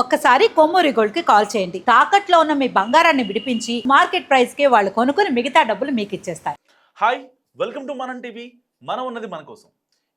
ఒక్కసారి కొమ్మూరి గోల్డ్కి కాల్ చేయండి. తాకట్లో ఉన్న మీ బంగారాన్ని విడిపించి మార్కెట్ ప్రైస్కి వాళ్ళు కొనుక్కుని మిగతా డబ్బులు మీకు ఇచ్చేస్తారు. Hi welcome to Manam TV మనం ఉన్నది మన కోసం.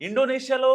ఇండోనేషియాలో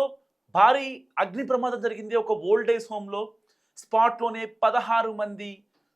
భారీ అగ్ని ప్రమాదం జరిగింది. ఒక ఓల్డేజ్ హోమ్లో స్పాట్లోనే పదహారు మంది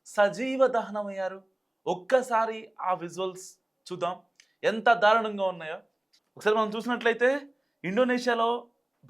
సజీవ దహనమయ్యారు. ఒక్కసారి ఆ విజువల్స్ చూద్దాం. ఎంత దారుణంగా ఉన్నాయో. ఒకసారి మనం చూసినట్లయితే ఇండోనేషియాలో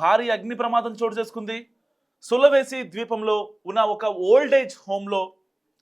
భారీ అగ్ని ప్రమాదం చోటు చేసుకుంది. సులవేసి ద్వీపంలో ఉన్న ఒక ఓల్డేజ్ హోమ్లో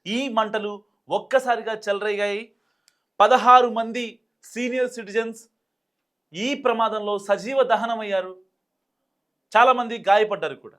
ఈ మంటలు ఒక్కసారిగా చెలరేగాయి. పదహారు మంది సీనియర్ సిటిజన్స్ ఈ ప్రమాదంలో సజీవ దహనమయ్యారు. చాలామంది గాయపడ్డారు కూడా.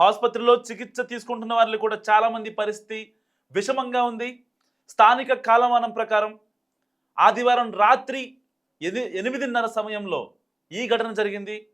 ఆసుపత్రిలో చికిత్స తీసుకుంటున్న వారిలో కూడా చాలామంది పరిస్థితి విషమంగా ఉంది. స్థానిక కాలమానం ప్రకారం ఆదివారం రాత్రి ఎని ఎనిమిదిన్నర సమయంలో ఈ ఘటన జరిగింది.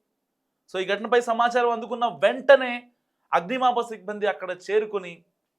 సో ఈ ఘటనపై సమాచారం అందుకున్న వెంటనే అగ్నిమాప సిబ్బంది అక్కడ చేరుకుని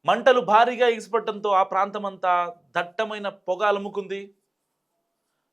మంటలు భారీగా ఎగిసిపడటంతో ఆ ప్రాంతమంతా దట్టమైన పొగ అలుముకుంది.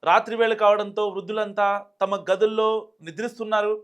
రాత్రివేళ కావడంతో వృద్ధులంతా తమ గదుల్లో నిద్రిస్తున్నారు.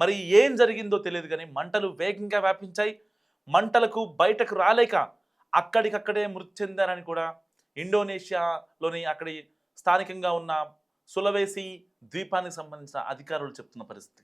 మరి ఏం జరిగిందో తెలియదు కానీ మంటలు వేగంగా వ్యాపించాయి. మంటలకు బయటకు రాలేక అక్కడికక్కడే మృతి చెందారని కూడా ఇండోనేషియాలోని అక్కడి స్థానికంగా ఉన్న సులవేసి ద్వీపానికి సంబంధించిన అధికారులు చెప్తున్న పరిస్థితి.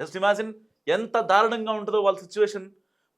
జస్ట్ ఇమాజిన్ ఎంత దారుణంగా ఉంటుందో వాళ్ళ సిచ్యువేషన్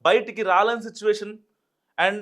బయటికి రాలేని సిచ్యువేషన్ అండ్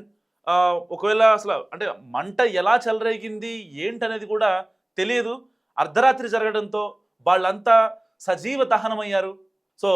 ఒకవేళ అసలు అంటే మంట ఎలా చెలరేగింది ఏంటనేది కూడా తెలియదు. అర్ధరాత్రి జరగడంతో వాళ్ళంతా సజీవ దహనమయ్యారు. సో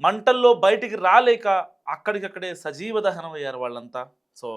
మంటల్లో బయటికి రాలేక అక్కడికక్కడే సజీవ దహనం అయ్యారు వాళ్ళంతా. సో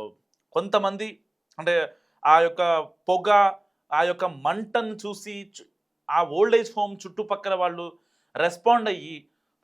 కొంతమంది అంటే ఆ యొక్క పొగ ఆ యొక్క మంటను చూసి ఆ ఓల్డ్ ఏజ్ హోమ్ చుట్టుపక్కల వాళ్ళు రెస్పాండ్ అయ్యి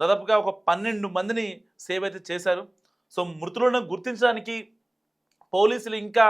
దాదాపుగా ఒక పన్నెండు మందిని సేవ్ అయితే చేశారు. సో మృతులను గుర్తించడానికి పోలీసులు ఇంకా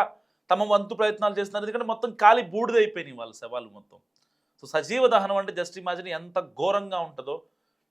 తమ వంతు ప్రయత్నాలు చేస్తున్నారు. ఎందుకంటే మొత్తం కాలి బూడిదైపోయినాయి వాళ్ళ శవాలు మొత్తం. సో సజీవ దహనం అంటే జస్ట్ ఇమాజిన్ ఎంత ఘోరంగా ఉంటుందో.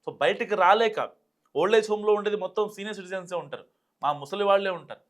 సో బయటికి రాలేక ఓల్డ్ ఏజ్ హోమ్లో ఉండేది మొత్తం సీనియర్ సిటిజన్సే ఉంటారు. మా ముసలి వాళ్ళే ఉంటారు.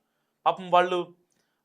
పాపం వాళ్ళు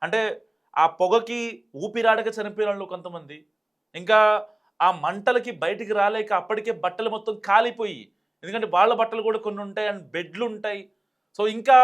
అంటే ఆ పొగకి ఊపిరాడక చనిపోయిన వాళ్ళు కొంతమంది. ఇంకా ఆ మంటలకి బయటికి రాలేక అప్పటికే బట్టలు మొత్తం కాలిపోయి ఎందుకంటే వాళ్ళ బట్టలు కూడా కొన్ని ఉంటాయి అండ్ బెడ్లు ఉంటాయి. సో ఇంకా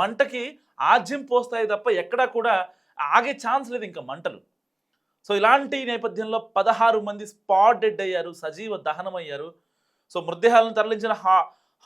మంటకి ఆజ్యం పోస్తాయి తప్ప ఎక్కడా కూడా ఆగే ఛాన్స్ లేదు ఇంకా మంటలు. సో ఇలాంటి నేపథ్యంలో పదహారు మంది స్పాట్ డెడ్ అయ్యారు సజీవ దహనం అయ్యారు సో మృతదేహాలను తరలించిన హా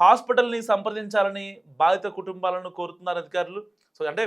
హాస్పిటల్ని సంప్రదించాలని బాధిత కుటుంబాలను కోరుతున్నారు అధికారులు. సో అంటే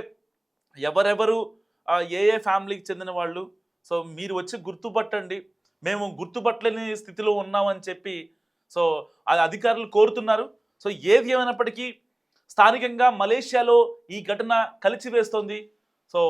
ఎవరెవరు ఏ ఏ ఫ్యామిలీకి చెందిన వాళ్ళు. సో మీరు వచ్చి గుర్తుపట్టండి. మేము గుర్తుపట్టలేని స్థితిలో ఉన్నామని చెప్పి సో ఆ అధికారులు కోరుతున్నారు. సో ఏది ఏమైనప్పటికీ స్థానికంగా మలేషియాలో ఈ ఘటన కలిచివేస్తోంది సో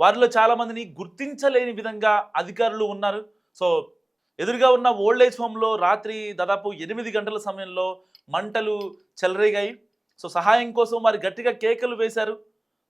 వారిలో చాలామందిని గుర్తించలేని విధంగా అధికారులు ఉన్నారు. సో ఎదురుగా ఉన్న ఓల్డ్ ఏజ్ హోమ్లో రాత్రి దాదాపు ఎనిమిది గంటల సమయంలో మంటలు చెలరేగాయి. సో సహాయం కోసం వారు గట్టిగా కేకలు వేశారు.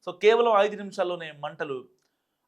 సో కేవలం ఐదు నిమిషాల్లోనే మంటలు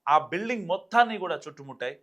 ఆ బిల్డింగ్ మొత్తాన్ని కూడా చుట్టుముట్టాయి.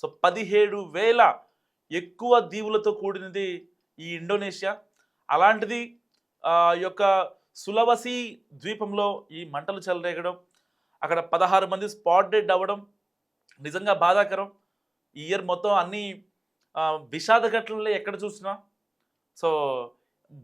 సో పదిహేడు వేల ఎక్కువ దీవులతో కూడినది ఈ ఇండోనేషియా అలాంటిది యొక్క సులవసి ద్వీపంలో ఈ మంటలు చెలరేగడం అక్కడ పదహారు మంది స్పాట్ డెడ్ అవ్వడం నిజంగా బాధాకరం. ఈ ఇయర్ మొత్తం అన్ని విషాద ఘటనలే ఎక్కడ చూసినా. సో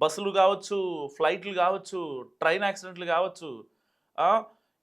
బస్సులు కావచ్చు ఫ్లైట్లు కావచ్చు ట్రైన్ యాక్సిడెంట్లు కావచ్చు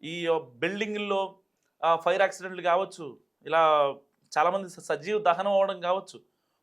ఈ బిల్డింగ్ల్లో ఫైర్ యాక్సిడెంట్లు కావచ్చు ఇలా చాలామంది సజీవ దహనం అవ్వడం కావచ్చు.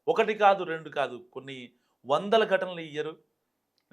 ఒకటి కాదు రెండు కాదు కొన్ని వందల ఘటనలు ఇయ్యరు.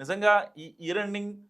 నిజంగా ఈ ఇయర్ ఎండింగ్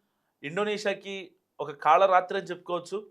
ఇండోనేషియాకి ఒక కాళరాత్రి అని చెప్పుకోవచ్చు.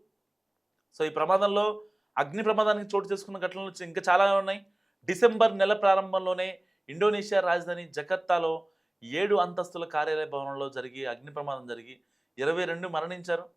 సో ఈ ప్రమాదంలో అగ్ని ప్రమాదానికి చోటు చేసుకున్న ఘటనలు ఇంకా చాలా ఉన్నాయి. డిసెంబర్ నెల ప్రారంభంలోనే ఇండోనేషియా రాజధాని జకర్తాలో ఏడు అంతస్తుల కార్యాలయ భవనంలో జరిగి అగ్ని ప్రమాదం జరిగి ఇరవై రెండు మరణించారు.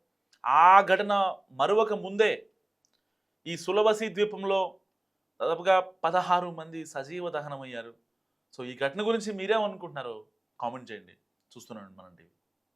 ఆ ఘటన మరొక ముందే ఈ సులవసి ద్వీపంలో దాదాపుగా పదహారు మంది సజీవ దహనమయ్యారు. సో ఈ ఘటన గురించి మీరేమనుకుంటున్నారో? కామెంట్ చేయండి. చూస్తున్నాను మనం టీవీ